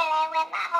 I went my.